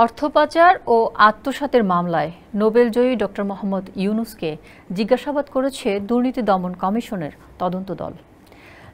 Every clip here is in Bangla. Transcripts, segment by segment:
অর্থপাচার ও আত্মসাতের মামলায় নোবেলজয়ী ডক্টর মোহাম্মদ ইউনুসকে জিজ্ঞাসাবাদ করেছে দুর্নীতি দমন কমিশনের তদন্ত দল।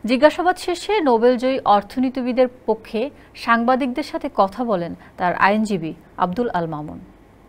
জিজ্ঞাসাবাদ শেষে নোবেলজয়ী অর্থনীতিবিদের পক্ষে সাংবাদিকদের সাথে কথা বলেন তার আইনজীবী আব্দুল আল মামুন।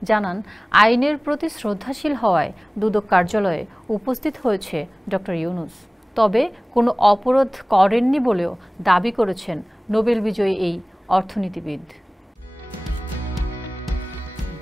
জানান, আইনের প্রতি শ্রদ্ধাশীল হওয়ায় দুদক কার্যালয়ে উপস্থিত হয়েছে ডক্টর ইউনুস। তবে কোনো অপরাধ করেননি বলেও দাবি করেছেন নোবেল বিজয়ী এই অর্থনীতিবিদ।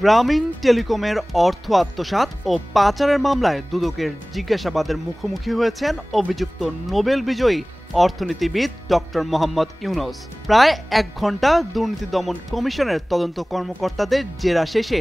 গ্রামীণ টেলিকমের অর্থ আত্মসাৎ ও পাচারের মামলায় দুদকের জিজ্ঞাসাবাদের মুখোমুখি হয়েছেন অভিযুক্ত নোবেল বিজয়ী অর্থনীতিবিদ ডক্টর মোহাম্মদ ইউনুস। প্রায় এক ঘণ্টা দুর্নীতি দমন কমিশনের তদন্ত কর্মকর্তাদের জেরা শেষে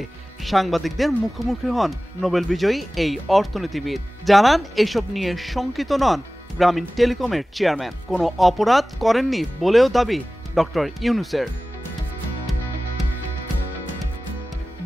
সাংবাদিকদের মুখোমুখি হন নোবেল বিজয়ী এই অর্থনীতিবিদ। জানান, এসব নিয়ে শঙ্কিত নন গ্রামীণ টেলিকমের চেয়ারম্যান। কোনো অপরাধ করেননি বলেও দাবি ডক্টর ইউনুসের।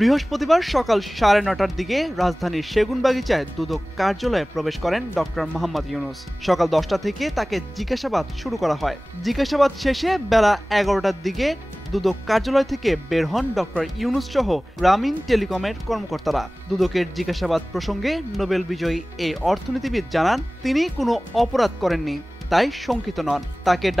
বৃহস্পতিবার সকাল সাড়ে নটার দিকে রাজধানীর সেগুনবাগিচায় দুদক কার্যালয়ে প্রবেশ করেন ডক্টর মোহাম্মদ ইউনুস। সকাল দশটা থেকে তাকে জিজ্ঞাসাবাদ শুরু করা হয়। জিজ্ঞাসাবাদ শেষে বেলা এগারোটার দিকে দুদক কার্যালয় থেকে বের হন ডক্টর ইউনুস সহ গ্রামীণ টেলিকমের কর্মকর্তারা। দুদকের জিজ্ঞাসাবাদ প্রসঙ্গে নোবেল বিজয়ী এই অর্থনীতিবিদ জানান, তিনি কোনো অপরাধ করেননি, তাই শঙ্কিত নন। তাকে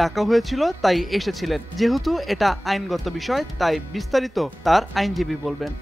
ডাকা হয়েছিল, তাই এসেছিলেন। যেহেতু এটা আইনগত বিষয়, তাই বিস্তারিত তার আইনজীবী বলবেন।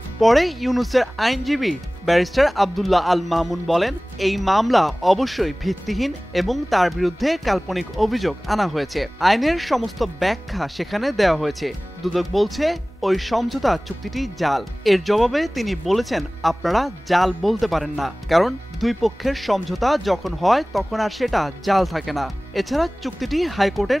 পরে ইউনুসের আইনজীবী ব্যারিস্টার আবদুল্লাহ আল মামুন বলেন, এই মামলা অবশ্যই ভিত্তিহীন এবং তার বিরুদ্ধে কাল্পনিক অভিযোগ আনা হয়েছে। আইনের সমস্ত ব্যাখ্যা সেখানে দেওয়া হয়েছে। দুদক বলছে, ওই সমঝোতা চুক্তিটি জাল। এর জবাবে তিনি বলেছেন, আপনারা জাল বলতে পারেন না। কারণ দুই পক্ষের সমঝোতা যখন হয়, তখন আর সেটা জাল থাকে না। এছাড়া চুক্তিটি হাইকোর্টের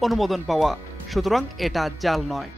অনুমোদন পাওয়া। সুতরাং এটা জাল নয়।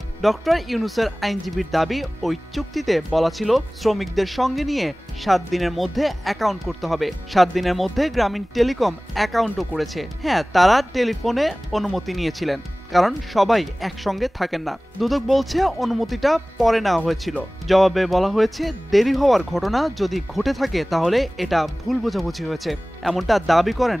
ডক্টর ইউনুসের আইনজীবীর দাবি ওই চুক্তিতে বলা ছিল শ্রমিকদের সঙ্গে নিয়ে সাত দিনের মধ্যে অ্যাকাউন্ট করতে হবে। সাত দিনের মধ্যে গ্রামীণ টেলিকম অ্যাকাউন্টও করেছে। হ্যাঁ তারা টেলিফোনে অনুমতি নিয়েছিলেন, কারণ সবাই একসঙ্গে থাকেন না। দুদক বলছে অনুমতিটা পরে নেওয়া হয়েছিল। জবাবে বলা হয়েছে, দেরি হওয়ার ঘটনা যদি ঘটে থাকে তাহলে এটা ভুল বোঝাবুঝি হয়েছে। এমনটা দাবি করেন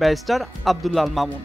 ব্যারিস্টার আবদুল্লাল মামুন।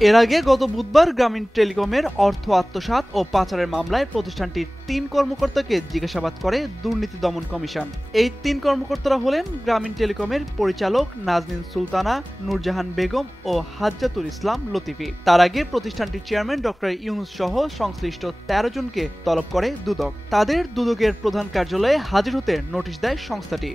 এর আগে গত বুধবার গ্রামীণ টেলিকমের অর্থ আত্মসাৎ ও পাচারের মামলায় প্রতিষ্ঠানটির তিন কর্মকর্তাকে জিজ্ঞাসাবাদ করে দুর্নীতি দমন কমিশন। এই তিন কর্মকর্তারা হলেন গ্রামীণ টেলিকমের পরিচালক নাজনীন সুলতানা, নূরজাহান বেগম ও হাজ্জাতুল ইসলাম লতিফি। তার আগে প্রতিষ্ঠানটির চেয়ারম্যান ডক্টর ইউনুস সহ সংশ্লিষ্ট তেরো জনকে তলব করে দুদক। তাদের দুদকের প্রধান কার্যালয়ে হাজির হতে নোটিশ দেয় সংস্থাটি।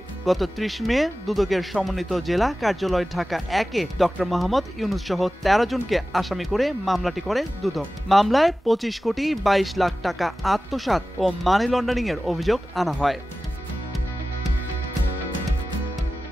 গত ত্রিশ মে দুদকের সমন্বিত জেলা কার্যালয় ঢাকা একে ডক্টর মোহাম্মদ ইউনুস সহ তেরো জনকে আসামি করে মামলাটি করে দুদক। মামলায় পঁচিশ কোটি বাইশ লাখ টাকা আত্মসাত ও মানি লন্ডারিং এর অভিযোগ আনা হয়।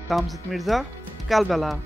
তামজিদ মির্জা, কালবেলা।